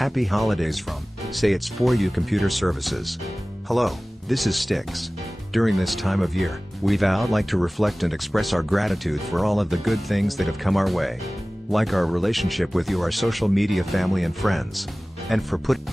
Happy holidays from, SAITS4U computer services. Hello, this is Styx. During this time of year, we vow like to reflect and express our gratitude for all of the good things that have come our way. Like our relationship with you our social media family and friends. And for putting.